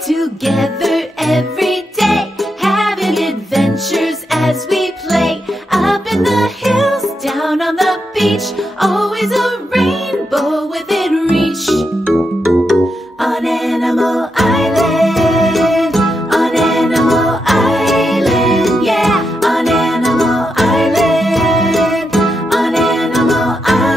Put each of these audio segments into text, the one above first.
together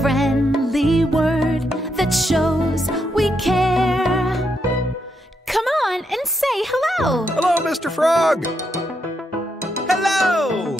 friendly word that shows we care. Come on and say hello. Hello, Mr. Frog. Hello.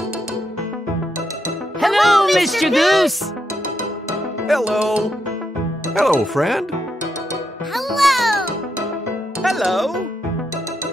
Hello, Mr. Goose. Hello. Hello, friend. Hello. Hello.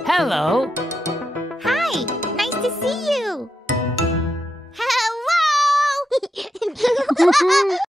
Hello. Hi. Nice to see you. Hello.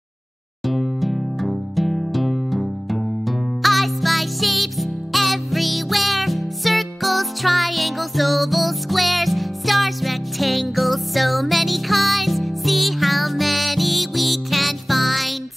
rectangles, so many kinds. See how many we can find.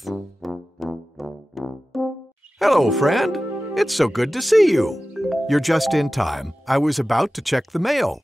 Hello, friend. It's so good to see you. You're just in time. I was about to check the mail.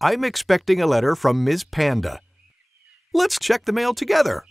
I'm expecting a letter from Ms. Panda. Let's check the mail together.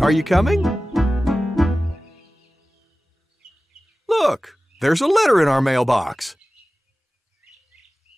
Are you coming? Look, there's a letter in our mailbox.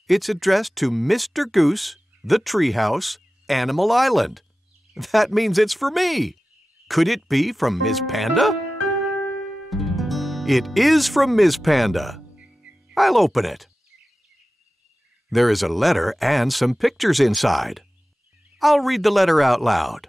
It's addressed to Mr. Goose, the Treehouse, Animal Island. That means it's for me. Could it be from Ms. Panda? It is from Ms. Panda. I'll open it. There is a letter and some pictures inside. I'll read the letter out loud.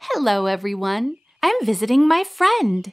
Hello, everyone. I'm visiting my friend.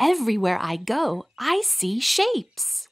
Everywhere I go, I see shapes.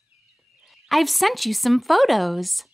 I've sent you some photos.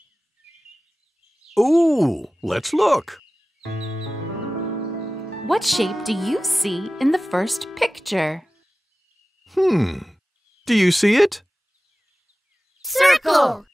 Ooh, let's look. What shape do you see in the first picture? Hmm. Do you see it? Circle.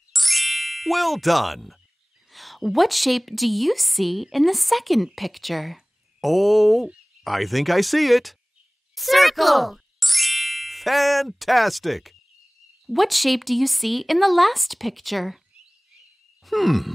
Well done. What shape do you see in the second picture? Oh, I think I see it. Circle. Fantastic. What shape do you see in the last picture? Hmm.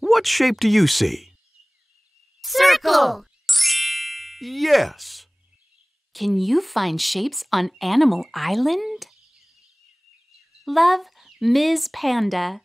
What shape do you see? Circle. Yes. Can you find shapes on Animal Island? Love, Ms. Panda.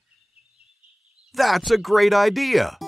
That's a great idea.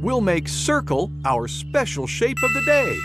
We'll make circle our special shape of the day.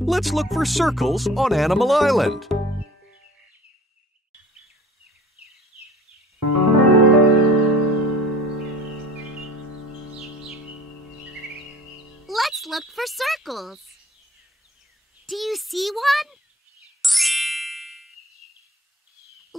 Let's look for circles on Animal Island. Let's look for circles. Do you see one?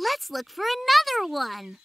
Let's look for another one.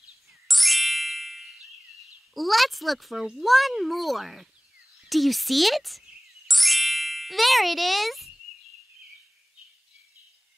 Let's look for one more. Do you see it? There it is.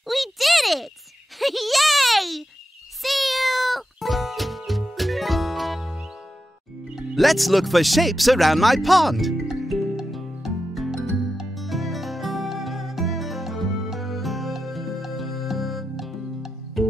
We did it! Yay! See you! Let's look for shapes around my pond.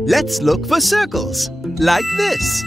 Let's look for circles, like this.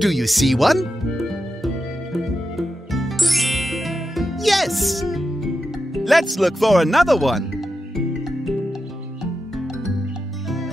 Do you see one? Yes! Let's look for another one.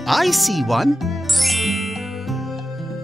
I see one.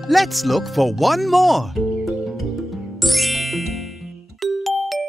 Let's look for one more.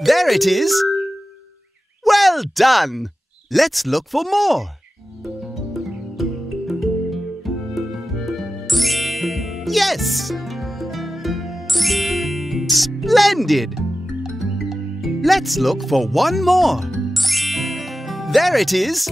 There it is. Well done. Let's look for more. Yes! Splendid! Let's look for one more. There it is!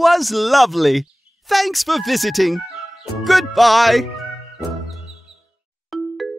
That was lovely. Thanks for visiting. Goodbye.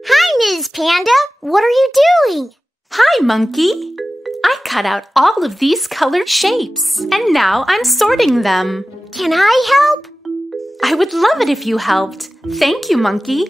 Hi, Ms. Panda. What are you doing? Hi, Monkey. I cut out all of these colored shapes, and now I'm sorting them. Can I help? I would love it if you helped. Thank you, Monkey.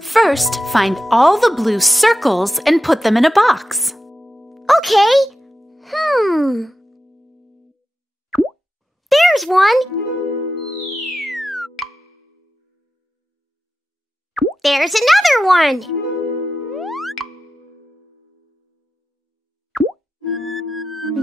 First, find all the blue circles and put them in a box. Okay. Hmm. There's one. There's another one.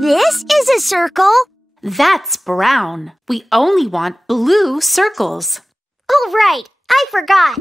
This is a circle. That's brown. We only want blue circles. Oh, right. I forgot.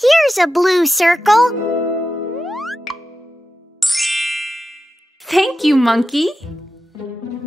Here's a blue circle. Thank you, Monkey.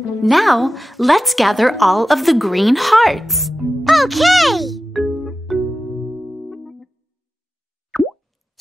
Now, let's gather all of the green hearts. Okay.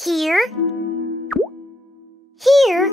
Here. Here.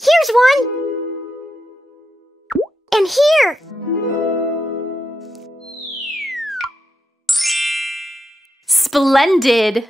Here's one. And here. Splendid!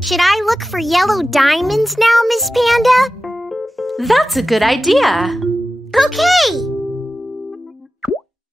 Should I look for yellow diamonds now, Miss Panda? That's a good idea. Okay.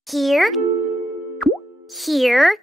Here. Here.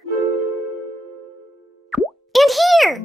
And here.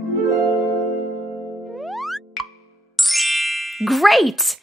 Great!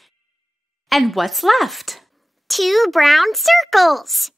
And what's left? Two brown circles.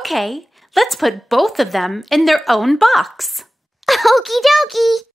Okay, let's put both of them in their own box. Okie dokie.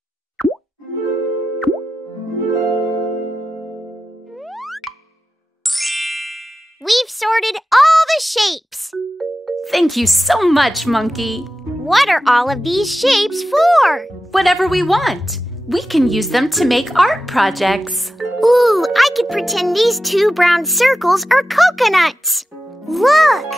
We've sorted all the shapes. Thank you so much, Monkey. What are all of these shapes for? Whatever we want. We can use them to make art projects. Ooh, I could pretend these two brown circles are coconuts. Look.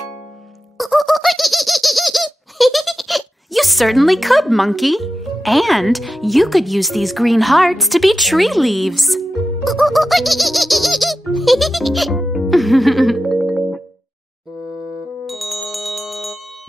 You certainly could, Monkey. And you could use these green hearts to be tree leaves.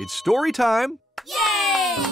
It's story time. Yay!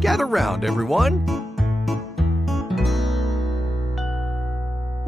Gather round, everyone.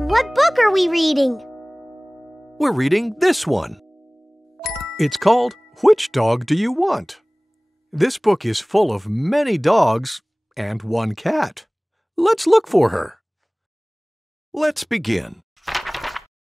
What book are we reading? We're reading this one. It's called Which Dog Do You Want? This book is full of many dogs and one cat. Let's look for her. Let's begin.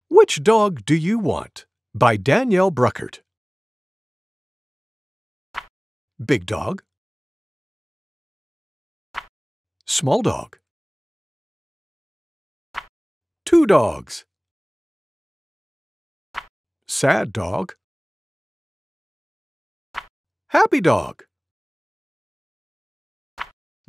Which Dog Do You Want? by Danielle Bruckert. Big dog. Small dog. Two dogs. Sad dog. Happy dog.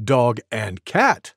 Dog and cat.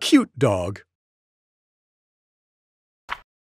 Cute dog.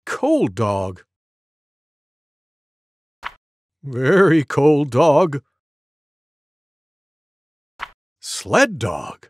Cold dog. Very cold dog. Sled dog.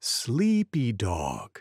Sleepy dog.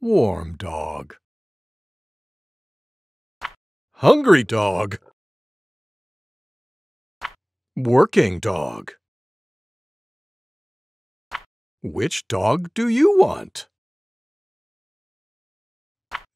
Warm dog. Hungry dog. Working dog. Which dog do you want?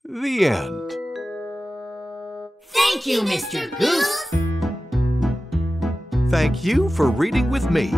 The end. Thank you, Mr. Goose. Thank you for reading with me.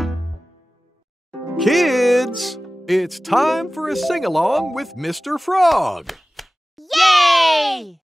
Kids, it's time for a sing along with Mr. Frog. Yay!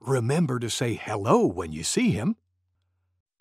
Remember to say hello when you see him.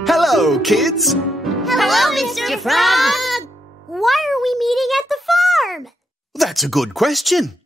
Hello, kids. Hello, Mr. Frog! Why are we meeting at the farm? That's a good question.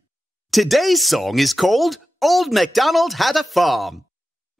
Today's song is called Old MacDonald Had a Farm.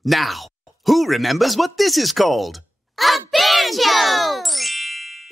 Now, who remembers what this is called? A banjo!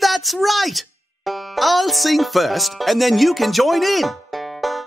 That's right. I'll sing first and then you can join in.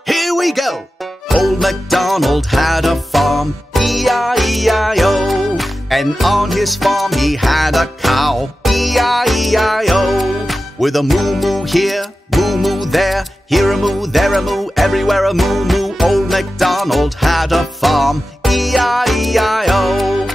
Here we go. Old MacDonald had a farm, E-I-E-I-O. And on his farm he had a cow, E-I-E-I-O. With a moo moo here, moo moo there, here a moo, there a moo, everywhere a moo moo. Old MacDonald had a farm, E-I-E-I-O.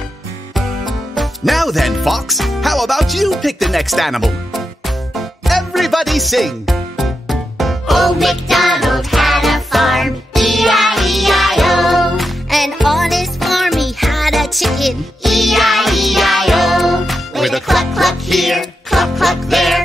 Now then, Fox, how about you pick the next animal? Everybody sing! Old MacDonald had a farm, E-I-E-I-O. And on his farm he had a chicken, E-I-E-I-O. With a cluck cluck here, cluck cluck there,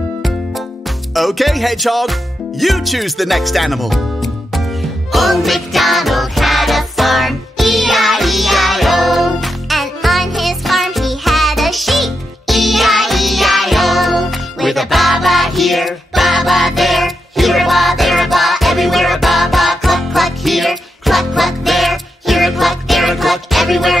choose the next animal. Old MacDonald had a farm, E-I-E-I-O. And on his farm he had a sheep, E-I-E-I-O. With a baba here, baba there, here a ba, there a ba, everywhere a baba. Cluck, cluck here, cluck, cluck there, here a cluck, there a cluck, everywhere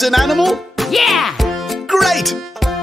ready choose an animal? Yeah! Great!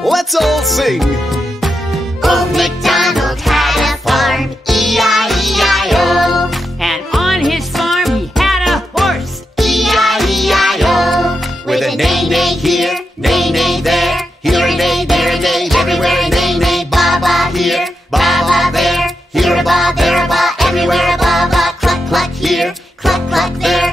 Let's all sing! Old MacDonald had a farm, E E-I-E-I-O. And on his farm he had a horse. E-I-E-I-O. With a neigh neigh here, neigh neigh there, here a neigh, there a neigh, everywhere a neigh neigh. Ba ba here, ba ba there, here a ba, there a ba, everywhere a ba ba. Cluck cluck here, cluck cluck there,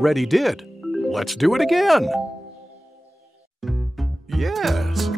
already did. Let's do it again. Yes.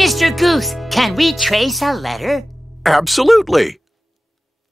Mr. Goose, can we trace a letter? Absolutely.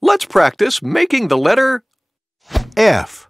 Let's practice making the letter F.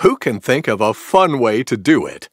Who can think of a fun way to do it?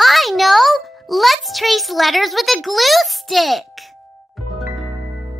I know. Let's trace letters with a glue stick.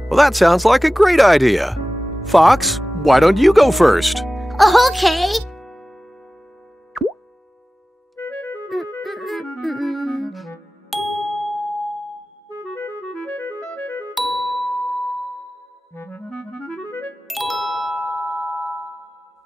Well, that sounds like a great idea. Fox, why don't you go first? Okay.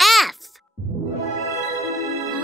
F.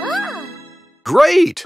Ah, Great!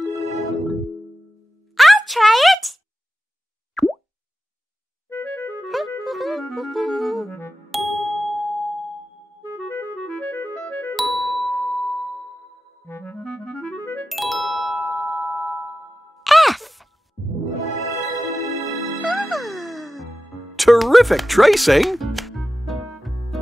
Tracing!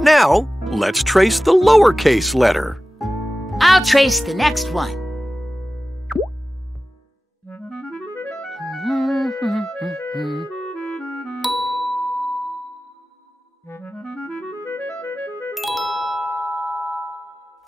Now, let's trace the lowercase letter. I'll trace the next one.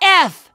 F.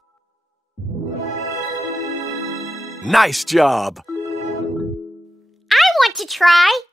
Nice job! I want to try.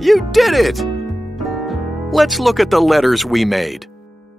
You did it! Let's look at the letters we made.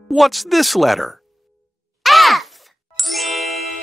What's this letter? F.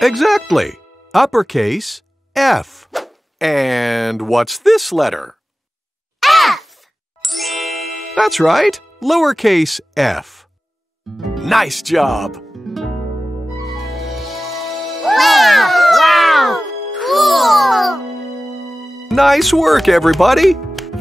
Exactly. Uppercase F. And what's this letter? F. That's right. Lowercase f. Nice job. Wow! Wow! Cool! Nice work, everybody.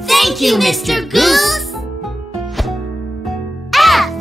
Thank you, Mr. Goose! F!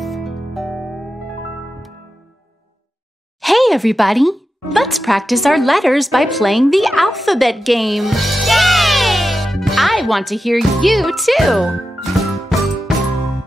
Hey, everybody! Let's practice our letters by playing the alphabet game. Yay! I want to hear you too.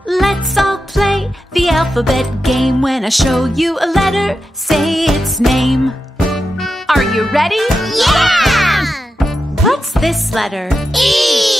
Let's all play the alphabet game. When I show you a letter, say its name. Are you ready? Yeah! What's this letter? E!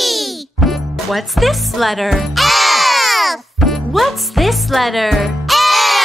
What's this letter? F! What's this letter?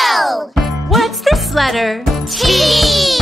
L! What's this letter? T!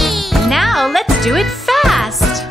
Now let's do it fast.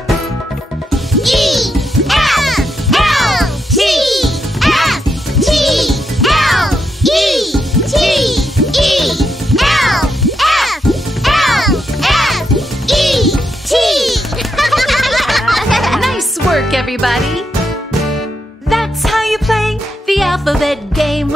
E!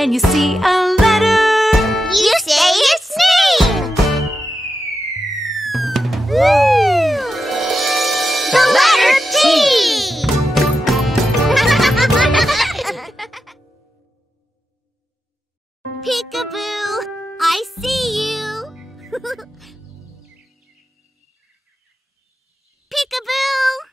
When you see a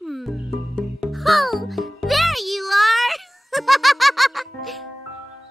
Hmm. Oh, there you are!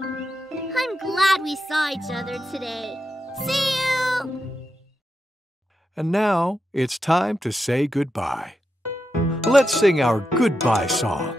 I'm glad we saw each other today. See you! And now it's time to say goodbye. Let's sing our goodbye song.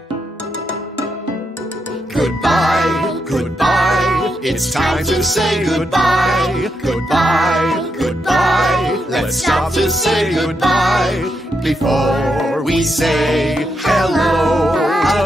Goodbye, goodbye. It's time to say goodbye. Goodbye, goodbye. Let's stop to say goodbye before we say hello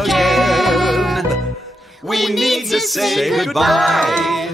again. We need to say goodbye.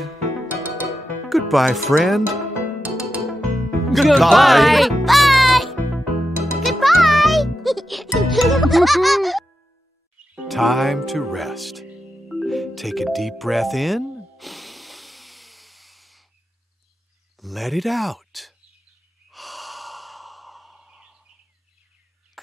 Goodbye, friend. Goodbye. Bye! Goodbye! Time to rest. Take a deep breath in. Let it out.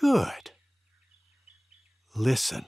Good. Listen.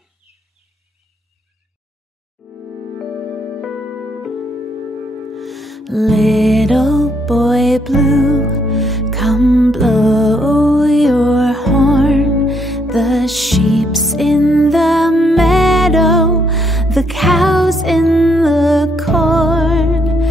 Little boy blue, come blow your horn. The sheep's in the meadow, the cow's in the corn.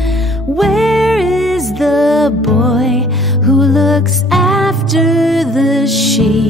Where is the boy who looks after the sheep?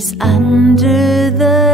He's under the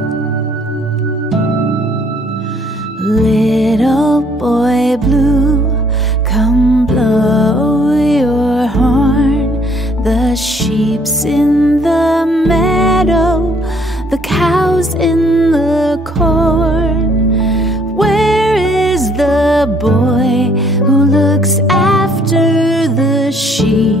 sheep?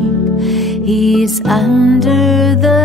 He's under the